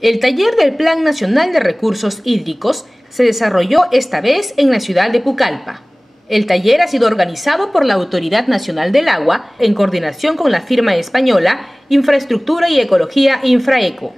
El taller del Plan Nacional de Recursos Hídricos se desarrolló esta vez en la ciudad de Pucallpa. El taller ha sido organizado por la Autoridad Nacional del Agua en coordinación con la firma española Infraestructura y Ecología Infraeco.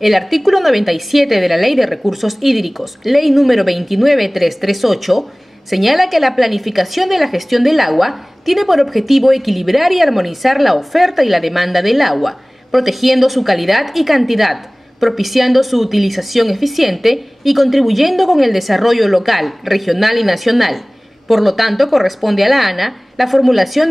El artículo 97 de la Ley de Recursos Hídricos, Ley número 29338, señala que la planificación de la gestión del agua tiene por objetivo equilibrar y armonizar la oferta y la demanda del agua, protegiendo su calidad y cantidad, propiciando su utilización eficiente y contribuyendo con el desarrollo local, regional y nacional. Por lo tanto, corresponde a la ANA la formulación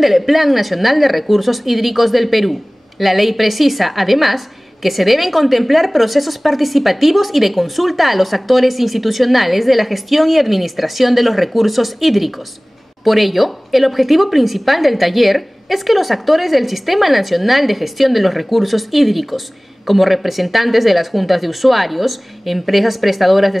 del Plan Nacional de Recursos Hídricos del Perú. La ley precisa, además, que se deben contemplar procesos participativos y de consulta a los actores institucionales de la gestión y administración de los recursos hídricos. Por ello, el objetivo principal del taller es que los actores del Sistema Nacional de Gestión de los Recursos Hídricos, como representantes de las juntas de usuarios, empresas prestadoras de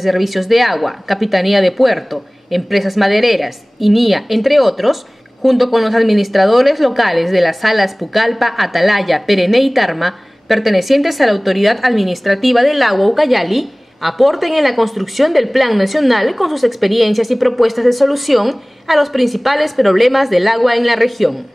servicios de agua, Capitanía de Puerto, empresas madereras, INIA, entre otros, junto con los administradores locales de las salas Pucallpa, Atalaya, Perené y Tarma, pertenecientes a la Autoridad Administrativa del Agua Ucayali, aporten en la construcción del Plan Nacional con sus experiencias y propuestas de solución a los principales problemas del agua en la región.